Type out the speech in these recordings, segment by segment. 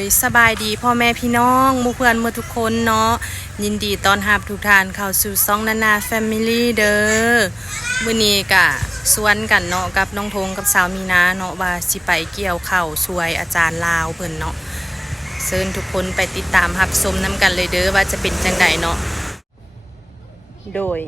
ยสบายดีพ่อแม่พี่น้องมู่เพื่อนมู่ทุกคนเนาะยินดีต้อนรับทุกท่านเข้าสู่ซองนานาแฟมิลี่เด้อมื้อนี้ก็สวนกันเนาะกับน้องทงกับสาวมีนาเนาะว่าสิไปเกี่ยวเข้าวช่วยอาจารย์ลาวเพิ่นเนาะเชิญทุกคนไปติดตามรับชมนํกันเลยเด้อว่าจะเป็นจังไดเนาะโดย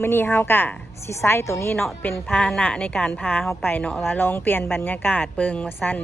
มื้อนี้เฮากะสิใช้ตัวนี้เนาะเป็นพาหนะในการพาเฮาไปเนาะว่าลองเปลี่ยนบรรยากาศเบิ่งว่าซั่น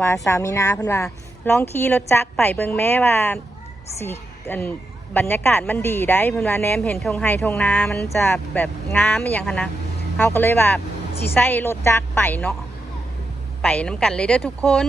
ว่าสามีนาเพิ่นว่า ลองขี่รถจักรไปเบิ่งแม่ว่าสีอันบรรยากาศมันดีได้เพิ่นว่าแนมเห็นทงไฮทงนามันจะแบบงามอย่างหั้นะเฮาก็เลยว่าสิใส่รถจักรไปเนาะไปน้ำกันเลยเด้อทุกคน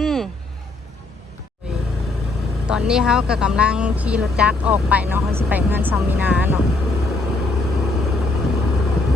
ตอนนี้เฮาก็กำลังขี่รถจักรออกไปเนาะเฮาสิไปเฮือนสามีนาเนาะ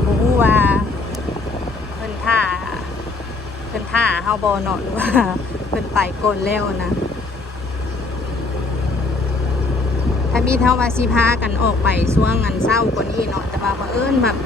บูว่าเพิ่นท่าเพิ่นท่าเฮาบอเนาะหรือว่าเพิ่นไปก่อนแล้วนะ ถ้ามีเท่าว่าสิพากันออกไปช่วงงันเศร้ากว่านี้เนาะแต่ว่าบังเอิญแบบ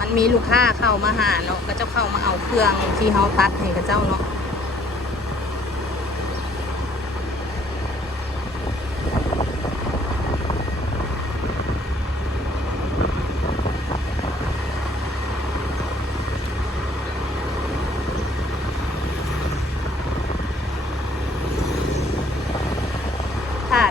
มันมีลูกค้าเข้ามาหาเนาะก็เจ้าเข้ามาเอาเครื่องที่เฮาตัดให้กับเจ้าเนาะ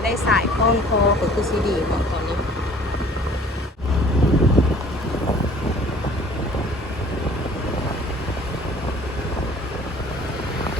ได้สายคล้องคอก็ คือซีดีเนาะตอนนี้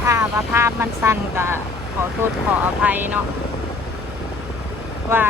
ถ้าว่าภาพมันสั้นก็ขอโทษขออภัยเนาะว่า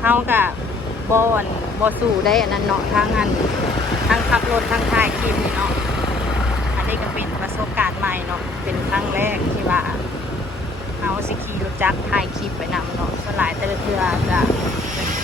เฮากับบอนบอสู่ได้อันนั้นเนาะทั้งอันทั้งขับรถทั้งถ่ายคลิปเนาะอันนี้ก็เป็นประสบการณ์ใหม่เนาะเป็นครั้งแรกที่ว่า เฮาสิขี่รถจักรถ่ายคลิปไปนำเนาะสวนหลายแต่ละเทือจะ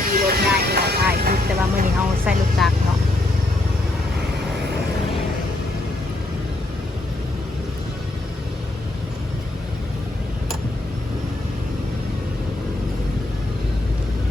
ขี่รถง่ายเนาะถ่ายคลิปแต่ว่ามือนี้เฮาใส่รถจักรเนาะ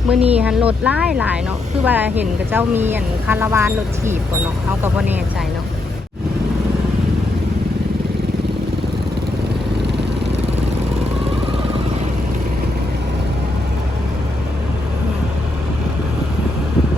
มื่อนี้หันรถไล่หลายเนาะคือว่าเห็นกับเจ้ามีอันคาราวานรถถีบก่อนเนาะเขาก็บ่แน่ใจเนาะ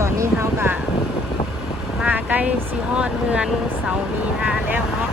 ตอนนี้เขาก็มาใกล้ซีฮอดเฮือนเสามีนาแล้วเนาะ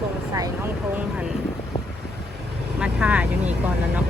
สงสัยน้องทงหันมาท่าอยู่นี่ก่อนแล้วเนาะ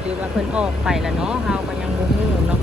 หรือว่าเพิ่นออกไปแล้วเนาะเฮาก็ยังบ่ฮู้เนาะ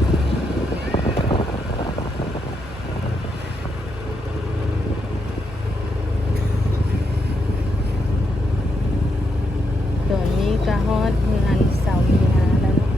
ตอนนี้ก็ฮอดงานเสามีนาแล้วเนาะ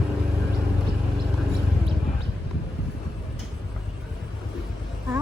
เอ้า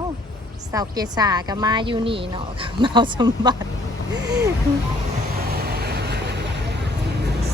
สาวเกษาก็มาอยู่นี่เนาะเมาสมบัติ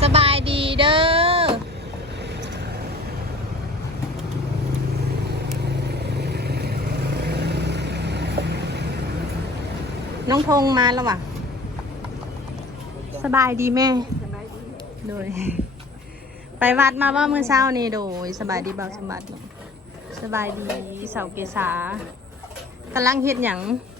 สบายดีเด้อน้องพงมาแล้ววะสบายดีแม่โดย ไปวัดมาว่าเมื้อเช้านี่โดย สบายดีเบาสมบัติสบายดีเสาวเกษา กำลังเฮ็ดหยัง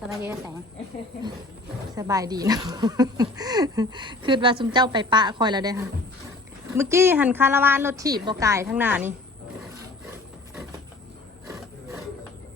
สบายดีแสงสบายดีเนาะคือว่าซุมเจ้าไปปะคอยแล้วได้อค่ะ เมื่อกี้หันคาราวานรถถีบบกายทั้งหน้านี่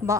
บ่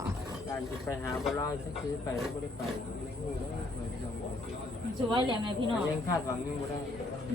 การจะไปหาบ่เล่าสักทีไปแล้วบ่ได้ไปไม่รู้ว่าเปิดลองบอกช่วยแล้วไหมพี่น้องยังคาดหวังยังบ่ได้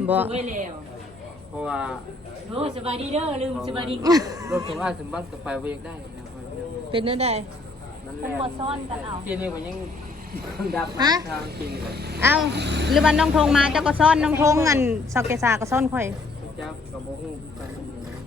บ่ช่วยแล้วเพราะว่าโอ้สบายดีเด้อลืมสบายดีรถสมบัติสมบัติก็ไปบ่อยากได้นะเป็นได้ได้ นั่นแหเป็นละบทซ่อนกันเอาทีนี้มันยังดับฮะ ทางจริงเลยเอ้าหรือวันน้องทงมาเจ้าก็ซ่อนน้องทงอันเสาวเกษาก็ซ่อนข่อย จับกับบ่ฮู้กัน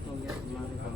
ต้องยัดมาก่อน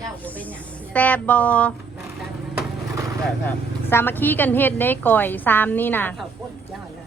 เจ้าบ่เป็นหยังแต่บอแต่ครับสามัคคีกันเฮ็ดได้ก่อยซามนี่นะเขาป้นเจ้าน่ะ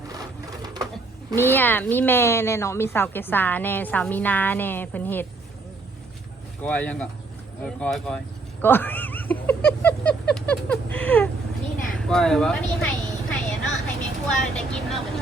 มีอะมีแม่แน่เนาะมีสาวเกษาแน่สาวมีนาแน่เพิ่นเฮ็ดกอยยังก็เออคอยคอย ก็นี่นะกอยวะก็นี่ไห่ไห่อะเนาะไห่แมงโคว่าได้กินเนาะบัดนี้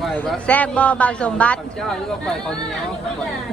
ไหวปะแซ่บบ่บาวสมบัติ เจ้าหรือว่าก่อยข้าวเหนียว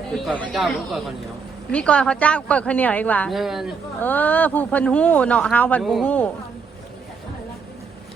คือก่อยข้าวเจ้าหรือก่อยข้าวเหนียวมีก่อยเขาวเจ้าก่อยข้าวเหนียวอีกว่ะ เนี่ยเออผู้เพิ่นฮู้เนาะเฮาเพิ่นบ่ฮู้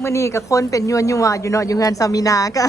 มื้อนี้ก็คนเป็นยัวๆอยู่เนาะอยู่เฮือนซามินาก็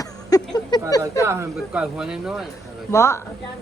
ก่อยข้าวเจ้ามันเป็นก่อยหัวน้อยๆบ่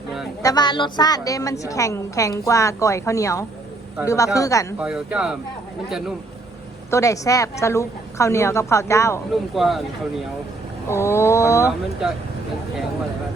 เนี่ยแต่ว่ารสชาติเด้มันสิแข็งแข็งกว่าก่อยข้าวเหนียว หรือว่าคือกันก่อยข้าวเจ้ามันจะนุ่มตัวใดแซ่บสรุปข้าวเหนียวกับข้าวเจ้า นุ่มกว่าข้าวเหนียวโอ้ข้าวเหนียวมันจะแข็งกว่าอะไรบ้าง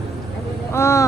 เออ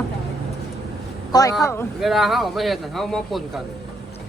ก้อยข้าวเวลาเขาเออกมาเห็ดน่ะเขามาปนกัน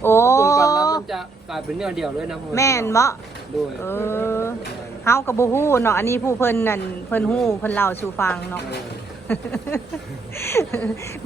โอ้ปนกันแล้วมันจะกลายเป็นเนื้อเดียวเลยนะพวกแม่นบ่ด้วยเออเฮากับบ่ฮู้เนาะอันนี้ผู้เพิ่นนั่นเพิ่นฮู้เพิ่นเล่าสู่ฟังเนาะ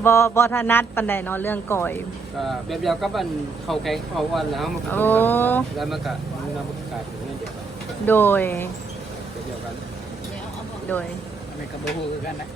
บ่บ่ถนัดปานใดเนาะเรื่องก่อย ก็แบบเดียวกับอันข้าวแกงข้าววันแล้วมาผสมโอ้กันแล้วมันก็มันก็กลายเป็นเนื้อเดียวกันโดย แบบเดียวกันโดย ในกระบอกคือกันนะ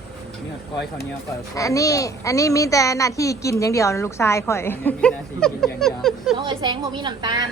มีหอดก้อยข้าวเหนียวก้อยอันนี้อันนี้มีแต่หน้าที่กินอย่างเดียวนะลูกชายข่อยมีหน้าที่กินอย่างเดียวน้องไอ้แสงบ่มีน้ำตาล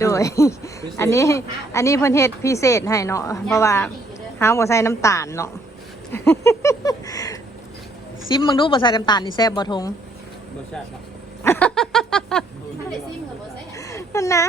โดย อันนี้อันนี้เพิ่นเฮ็ดพิเศษให้เนาะเพราะว่าเฮาบ่ใส่น้ำตาลเนาะ ซิมมึงดูบ่ใส่น้ำตาลนี่แซ่บบ่ทงรสชาติเนาะถ้าได้ซิมก็บ่แซ่บนั่นนะ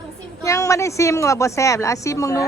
ต้องซิมก่อนยังไม่ได้ซิมก็ว่าบ่แซ่บแล้วซิมมึงดู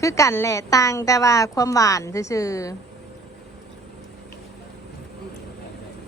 คือกันแหละต่างแต่ว่าความหวานซื่อ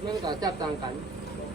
มันก็จับต่างกัน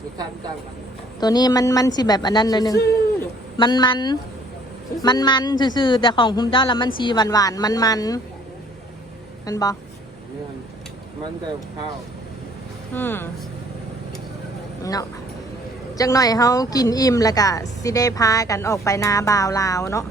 รสชาติต่างกันๆตัวนี้มันมันสิแบบอันนั้นเลยนึง มันมันมันมันซื่อๆแต่ของคุณเจ้าแล้วมันสีหวานหวานมันมันๆ มันบ่เนี่ยมันแต่ข้าวอืมเนาะจักหน่อยเฮากินอิ่มแล้วก็สิได้พากันออกไปนาบ่าวลาวเนาะ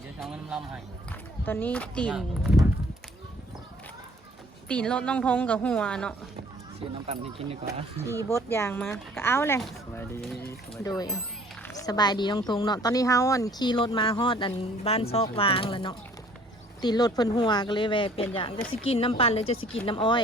เดี๋ยวทางมันลำให้ตัวนี้ตีน ตีนรถน้องทงกับหัวเนาะเสียน้ำปั่นให้กินดีกว่าตีบดยางมาก็เอาเลยสบายดีสบายโดย สบายดีน้องทงเนาะตอนนี้เฮาอันขี่รถมาฮอดอันบ้านซอกวางแล้วเนาะตีนรถเพิ่นหัวก็เลยแวะเปลี่ยนอย่างจะสิกินน้ำปั่นหรือจะสิกินน้ำอ้อย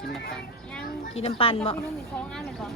กินน้ำปั่นยังกินน้ำปั่นบ่พี่นุ่มมีของอ่านไปก่อน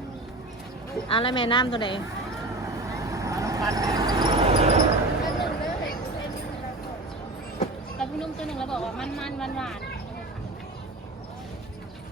เอาแล้วแม่น้ำตัวใดกับพี่นุ่มตัวหนึ่งแล้วบอกว่ามันมันหวานหวาน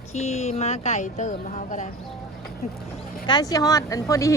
ขี่มาไก่เติมแล้วเฮาก็ได้ ใกล้สิฮอดอันพอดี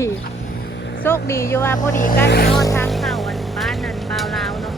โชคดีอยู่ว่าพอดีใกล้สิฮอดทางเข้าอันบ้านนั่นบ่าวลาวเนาะ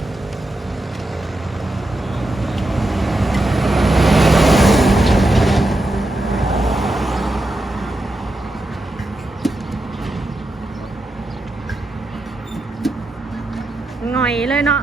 หน่อยเลยเนาะ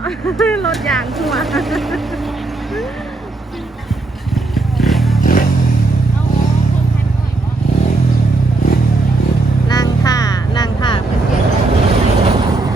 รถยางทั่ว เอาคนพันหน่อยบ่ นั่งท่านั่งท่าเพื่อนเกียร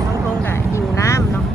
ต้องทงกับหิวน้ำเนาะ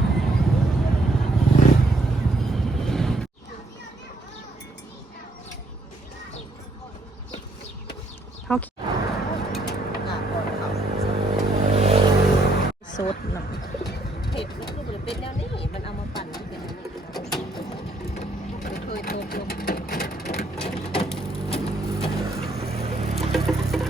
เขาสดเนาะเผ็ดมันคือบ่ได้เป็นแนวนี้มันเอามาปั่นมันเป็นอันนี้เคยตัวเดียว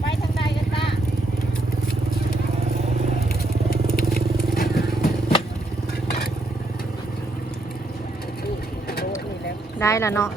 ไปทางใดกันตา ได้แล้วเนาะ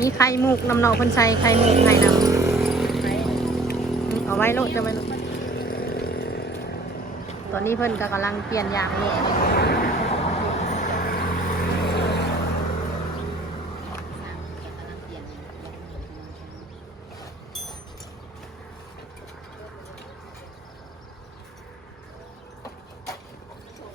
มีไข่มุกน้ำเนาะคนใส่ไข่มุกไข่น้ำเอาไว้โลดจะไว้โลดตอนนี้เพิ่นก็กำลังเปลี่ยนยางโลด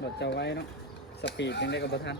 嗯บดจะไว้เนาะ สปีดยังได้กับทัน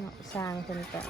เนาะสร้างเพิ่นก็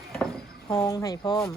ห้องให้พร้อม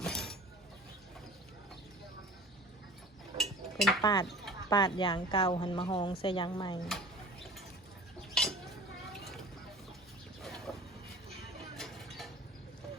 เพิ่นปาดปาดยางเก่าหันมาห้องใส่ยางใหม่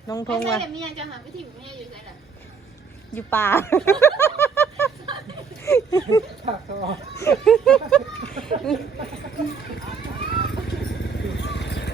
น้องทงว่าเมียจะหาวิธีเมียอยู่ไหนล่ะ อยู่ป่า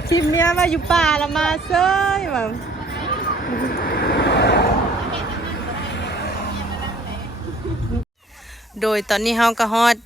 ทีมเนี้ยมาอยู่ป่าละมาเซ้ยแบบโดยตอนนี้เฮาก็ฮอด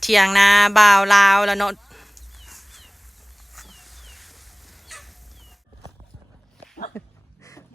เถียงนาบ่าวลาวแล้วเนาะ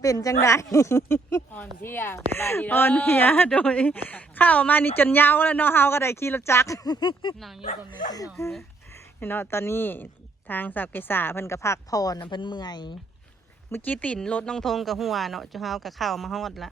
เป็นจังไดอ่อนเที่ยบายดีออนเพียโดย เข้ามานี่จนเย้าแล้วเนาะเฮาก็ได้ขี่รถจักรนางอยู่กับแม่พี่น้องเลยเนาะตอนนี้ทางสับเกษาเพิ่นก็พักผ่อนน่ะเพิ่นเมื่อยเมื่อกี้ติ่นรถน้องทงกับหัวเนาะจุเฮาก็เข้ามาฮอดละ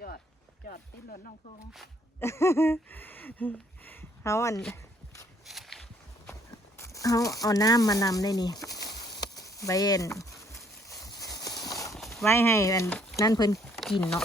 จอดจอดติดรถน้องทงเฮาอันเฮาเอาน้ำมานำได้นี่ไว้เอ็น ไว้ให้อันนั่นเพิ่นกินเนาะ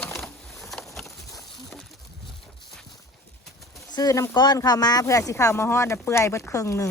ซื้อน้ำก้อนเข้ามาเพื่อสิเข้ามาฮอดน่ะเปื่อยเบิดครึ่งหนึ่ง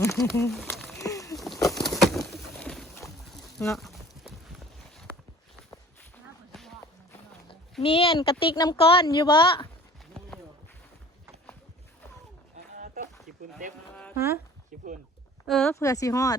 เนาะมีอันกระติกน้ำก้อนอยู่บ่ขี้ฝุ่นเต็มฮะขี้ฝุ่นเออเผื่อสิฮอด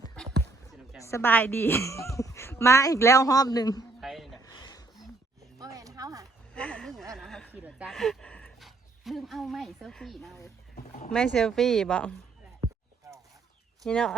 สีน้ำแข็งสบายดี มาอีกแล้วรอบหนึ่ง ไทยเนี่ยโอ้แม่นเฮาค่ะเฮาลืมแล้วนะเฮาขี่รถจักรลืมเอาไม้เซลฟี่มาเลยไม่เซลฟี่บอกนี่เนาะ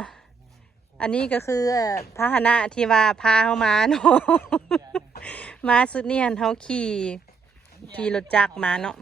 อันนี้ก็คือเอ่อพาหนะที่ว่าพาเข้ามาเนาะ มาสุดเนียนเขาขี่ขี่รถจักรมาเนาะ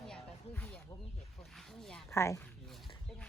เฮียก็คือเฮียบ่มีเหตุผลเฮียไผ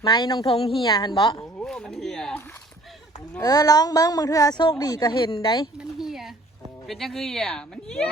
ไม่น้องทงเฮียหันบ่โอ้โห มันเหี้ยเออลองเบิ้งบางเทื่อโชคดีก็เห็นได้มันเฮีย เป็นยังไงอะมันเหี้ย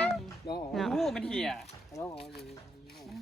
เนาะโอ้โหมันเหี้ย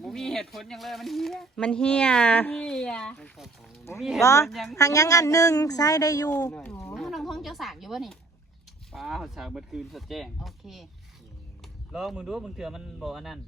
บ่มีเหตุผลหยังเลยมันเหี้ยมันเฮียเฮียบ่มีเหตุบ่ผลหยังหักยังอันหนึ่งใส่ได้อยู่โอ้ถ้าน้องทงเจ้าสากอยู่บ่นี่ ป้าเขาฉากเบิดคืนสดแจ้งโอเคลองมึงดูมึงเถื่อมันบ่อันนั้น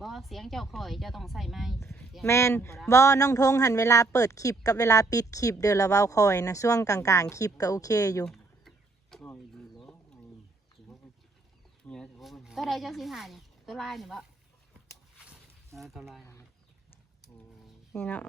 บ่เสียงเจ้าข่อยเจ้าต้องใส่ไม้เสียงแมนบ่บได้อน้องทงหันเวลาเปิดคลิปกับเวลาปิดคลิปเดือนละเบาคอยนะช่วงกลางๆคลิปก็โอเคอยู่ ตัวใดเจ้าสิถ่ายนี่ตัวลายนี่บ่ตัวลายครับนี่เนาะ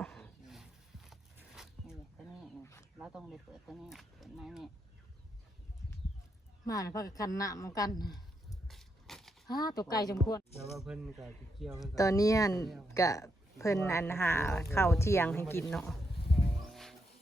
นี่เว้ยตัวนี้นี่เราต้องได้เปิดตัวนี้เปิดไม้นี่มาพักกันหนะเหมือนกันฮ่าตัวไก่จมควรแล้วว่าเพิ่นก็สิเกี่ยวเพิ่นตอนนี้หันกะเพิ่นอันหาข้าวเที่ยงให้กินเนาะ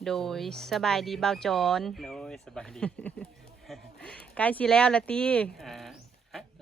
โดยสบายดีเบาจอนโน้ยสบายดีใกล้สิแล้วละตีอ่าฮะ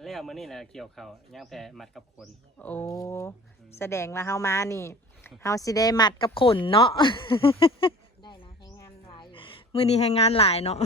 แล้วมื้อนี้แหละเกี่ยวเขาวย่างแต่มัดกับคนโอ้แสดงว่าเฮามานี่เฮาสิได้มัดกับคนเนาะ ได้นะให้งานหลายอยู่มื้อนี้ให้งานหลายเนาะ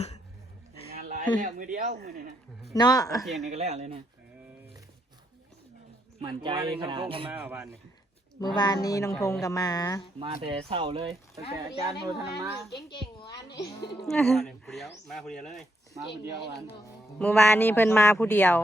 งานหลายแล้วมือเดียวมือนี่นะเนาะเที่ยงนี่ก็แล้วเลยเนี่ยเออมั่นใจเมื่อวานนี้ขน้องนาดโทงก็มาเอาวันนี้มื้อวานนี้น้องทงก็มา มาแต่เช้าเลยตั้งแต่อาจารย์โนธนมาเก่งๆหัวอันนี้วันนี้ผู้เดียวมาผู้เดียวเลยมาคนเดียววันมื้อวานนี้เพิ่นมาผู้เดียว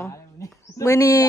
มื้อนี้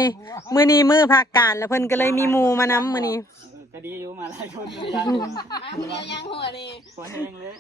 มื้อนี้มื้อพักการแล้วเพิ่นก็เลยมีหมู่มานํมื้อนี้เออก็ดีอยู่มาหลายคนอาจารย์มาคนเดียวยังหัวนี่พอแห้งเลย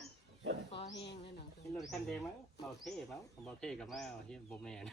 คอแห้งเลยน้องเป็นรถคันเดมั้งเบาเท่มั้งเบาเท่กับมาเอาเฮียบ่แม่น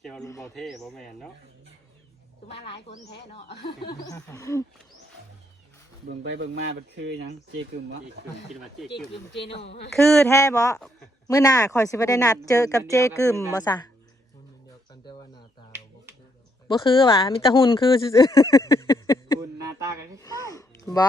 เกี่ยวรถเบาเท่บ่แม่นเนาะคือมาหลายคนแท้เนาะเบิ่งไปเบิ่งมาเป็นคือหยังเจกึมวะเจ๊กึมคิดว่าเจ๊กึมเจนูคือแท้บ่มื้อหน้าข่อยสิบ่ได้นัดเจอกับเจกึมบ่ซะ บ่คือว่ะมีแตะหุ่นคือซื่อคุณหน้าตากันคล้ายๆบ่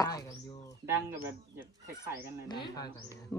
ๆดังกับแบบแบบคล้ายๆกันเลยนะ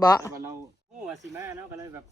บ่แต่ว่าเราโอ้ว่าสิมาเนาะก็เลยแบบ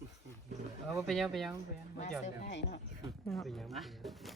เอาไปยังไปยังไปยังมาเซอร์ไพรส์เนาะ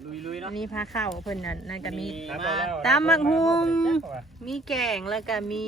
ลุยลุยๆอัเนาะนนี้พาเข้าเพิ่นนั่นนั่นก็มีตามแล้วตำบักหุ่งจักว่ามีแกงแล้วก็มี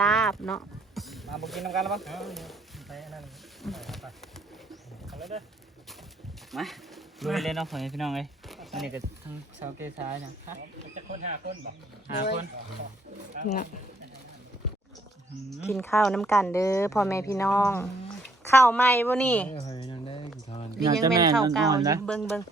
ลาบเนาะมาบุกินน้ำกันแล้วปะเอาไปอันนั้นไปเอาแล้วเด้อมา ลุยเลยเนาะพ่อแม่พี่น้องเลยอันนี้ก็ทั้งชาวเกษาจ้ะจะคนห้าคนบ่หาคนนะกินข้าวน้ำกันเด้อพ่อแม่พี่น้องข้าวใหม่บ่นี่หรือยังเป็นข้าวเก่าอยู่เบิ่งเบิ่ง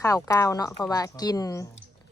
ข้าวเก่าเนาะเพราะว่ากิน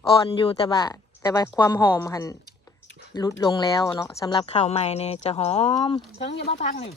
อ่อนอยู่แต่ว่าแต่ว่าความหอมหันลดลงแล้วเนาะสำหรับข้าวใหม่เนี่ยจะหอมเชิงอย่ามาพักนี่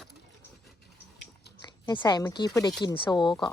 ไม่ใส่เมื่อกี้ผู้ใดกินโซก็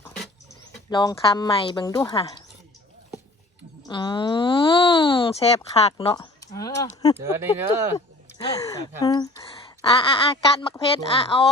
ลองคำใหม่เบิ่งดูค่ะอืมแซ่บคักเนาะเจอได้เด้ออะอะอะกัดมักเพชรอะโอ้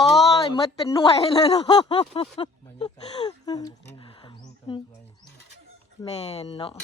ยหมดเป็นหน่วยเลยเนาะบรรยากาศตำบักหุ่งตำบักหุ่งตำสวยแม่นเนาะ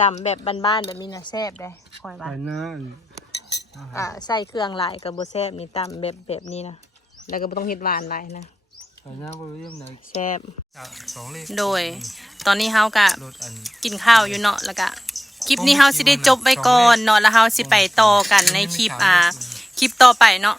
ต่ำแบบบ้านๆแบบนี้นะแซ่บได้คอยไปบ้าหน้าอะใส่เครื่องหลายกับโบแซ่บนี่ต่ำแบบแบบนี้นะ แล้วก็บ่ต้องเฮ็ดหวานหลายนะไปหน้าบริเวณไหนแซ่บสองเลขโดย ตอนนี้เฮากะรถอัน กินข้าวอยู่เนาะแล้วก็คลิปนี้เฮาสิได้จบไปก่อนเนาะแล้วเฮาสิไปต่อกันในคลิปอ่าคลิปต่อไปเนาะ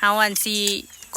เฮาอันสิ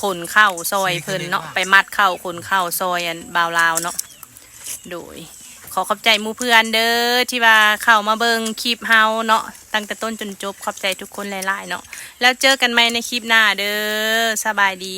ขนข้าวซอยเพิ่นเนาะไปมัดข้าวขนข้าวซอยอันบาวลาวเนาะโดย ขอขอบใจหมู่เพื่อนเด้อที่ว่าเข้ามาเบิ่งคลิปเฮาเนาะ ตั้งแต่ต้นจนจบขอบใจทุกคนหลายๆเนาะแล้วเจอกันใหม่ในคลิปหน้าเด้อสบายดี